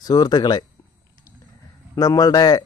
സുഹൃത്തുക്കളെ നമ്മളുടെ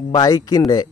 ബൈക്കിന്റെ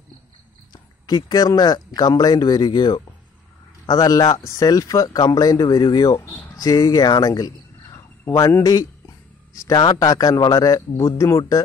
കിക്കറിന് കംപ്ലൈന്റ് വരികയോ അതല്ല സെൽഫ് കംപ്ലൈന്റ് വരികയോ ചെയ്യുകയാണെങ്കിൽ വണ്ടി സ്റ്റാർട്ടാക്കാൻ വളരെ ബുദ്ധിമുട്ട്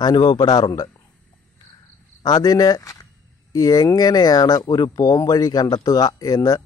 അനുഭവപ്പെടാറുണ്ട്. അതിന് എങ്ങനെയാണ് ഒരു പോംവഴി കണ്ടെത്തുക എന്ന്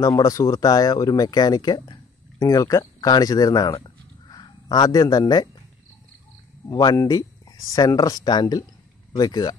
നമ്മുടെ സുഹൃത്തായ ഒരു മെക്കാനിക്ക് നിങ്ങൾക്ക് കാണിച്ചു തരുന്നതാണ്. ആദ്യം തന്നെ വണ്ടി സെൻട്രൽ സ്റ്റാൻഡിൽ വെക്കുക.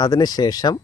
അതിനുശേഷം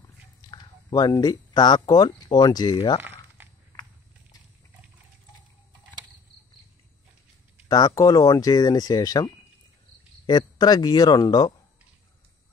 വണ്ടി താക്കോൽ ഓൺ ചെയ്യുക. താക്കോൽ ഓൺ ചെയ്തതിന് ശേഷം എത്ര ഗിയറുണ്ടോ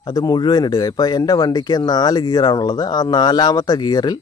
അത് മുഴുവൻ ഇടുക. ഇപ്പോൾ എന്റെ വണ്ടിക്ക് നാല് ഗിയറാണുള്ളത് ആ നാലാമത്തെ ഗിയറിൽ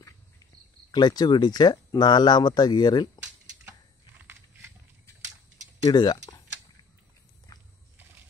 ക്ലച്ച് പിടിച്ച് നാലാമത്തെ ഗിയറിൽ ഇടുക.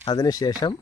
അതിനുശേഷം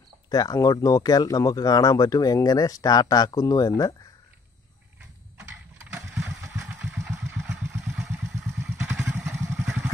അങ്ങോട്ട് നോക്കിയാൽ നമുക്ക് കാണാൻ പറ്റും എങ്ങനെ സ്റ്റാർട്ടാക്കുന്നു എന്ന്.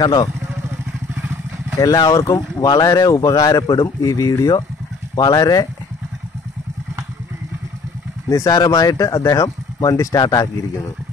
കണ്ടോ? എല്ലാവർക്കും വളരെ ഉപകാരപ്പെടും ഈ വീഡിയോ. വളരെ നിസ്സാരമായിട്ട് അദ്ദേഹം വണ്ടി സ്റ്റാർട്ടാക്കിയിരിക്കുന്നു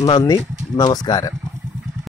നന്ദി നമസ്കാരം.